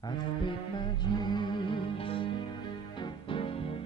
I've paid my dues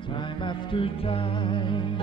time after time.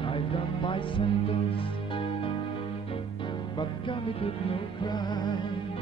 I've done my sentence, but committed no crime.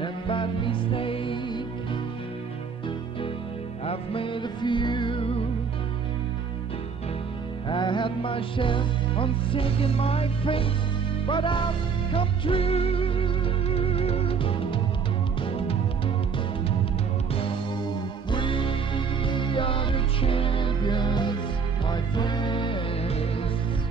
And bad mistake, I've made a few. I had my share on sinking my faith, but I've come true.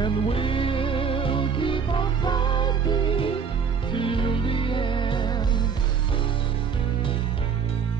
And we'll keep on fighting till the end.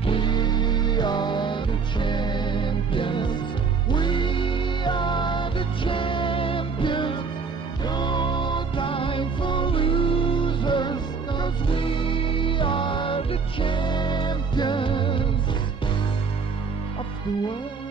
We are the champions. We are the champions. No time for losers, 'cause we are the champions of the world.